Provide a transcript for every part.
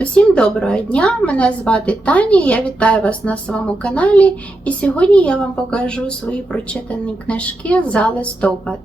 Усім доброго дня! Мене звати Таня, я вітаю вас на своєму каналі. І сьогодні я вам покажу свої прочитані книжки за листопад.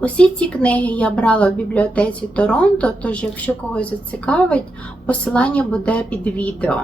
Усі ці книги я брала в бібліотеці Торонто, тож, якщо когось зацікавить, посилання буде під відео.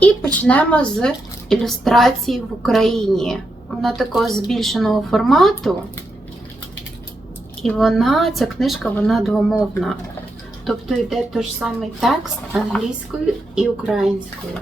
І почнемо з ілюстрації в Україні. Вона такого збільшеного формату. І вона, ця книжка, вона двомовна. Тобто йде той ж самий текст англійською і українською.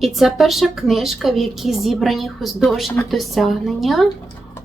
І це перша книжка, в якій зібрані художні досягнення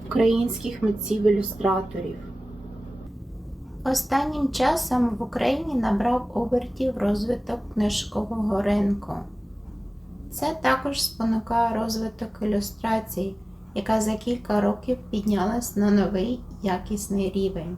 українських митців-ілюстраторів. Останнім часом в Україні набрав обертів розвиток книжкового ринку. Це також спонукає розвиток ілюстрацій, яка за кілька років піднялась на новий якісний рівень.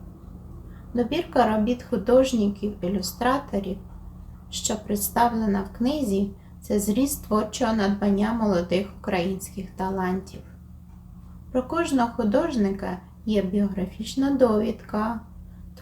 Добірка робіт художників-ілюстраторів, що представлена в книзі, це зріст творчого надбання молодих українських талантів. Про кожного художника є біографічна довідка,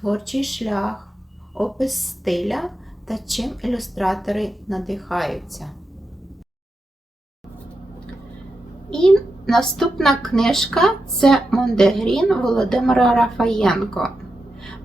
творчий шлях, опис стиля та чим ілюстратори надихаються. І наступна книжка це Мондегрін Володимира Рафаєнко.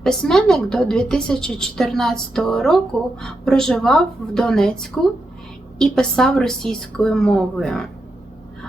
Письменник до 2014 року проживав в Донецьку і писав російською мовою.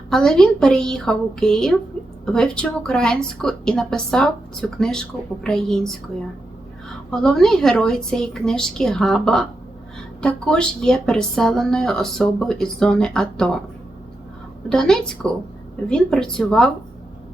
Але він переїхав у Київ, вивчив українську і написав цю книжку українською. Головний герой цієї книжки Габа також є переселеною особою із зони АТО. В Донецьку він працював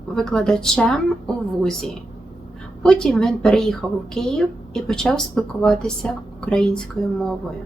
викладачем у вузі. Потім він переїхав у Київ і почав спілкуватися українською мовою.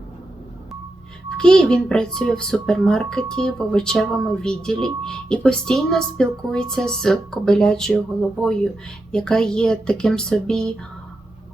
В Києві він працює в супермаркеті в овочевому відділі і постійно спілкується з кобилячою головою, яка є таким собі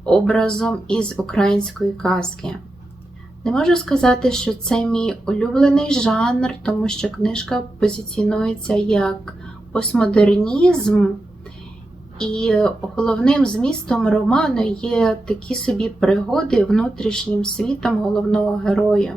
образом із української казки. Не можу сказати, що це мій улюблений жанр, тому що книжка позиціонується як постмодернізм. І головним змістом роману є такі собі пригоди внутрішнім світом головного героя.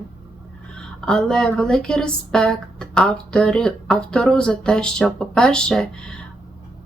Але великий респект автори, автору за те, що, по-перше,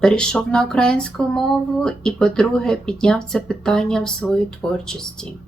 перейшов на українську мову, і, по-друге, підняв це питання в своїй творчості.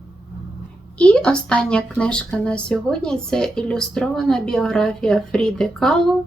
І остання книжка на сьогодні це ілюстрована біографія Фріди Кало.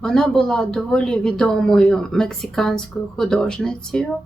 Вона була доволі відомою мексиканською художницею,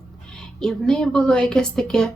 і в неї було якесь таке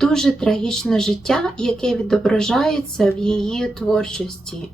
дуже трагічне життя, яке відображається в її творчості.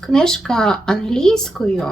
Книжка англійською,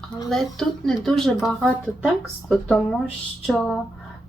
але тут не дуже багато тексту, тому що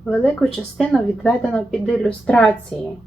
велику частину відведено під ілюстрації.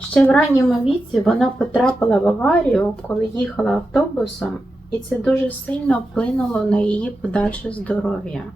Ще в ранньому віці вона потрапила в аварію, коли їхала автобусом, і це дуже сильно вплинуло на її подальше здоров'я.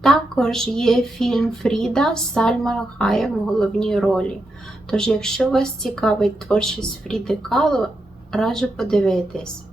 Також є фільм Фріда з Сальмою Хаєм в головній ролі. Тож, якщо вас цікавить творчість Фріди Кало, раджу подивитись.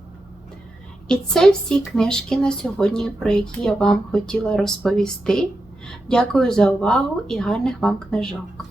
І це всі книжки на сьогодні, про які я вам хотіла розповісти. Дякую за увагу і гарних вам книжок!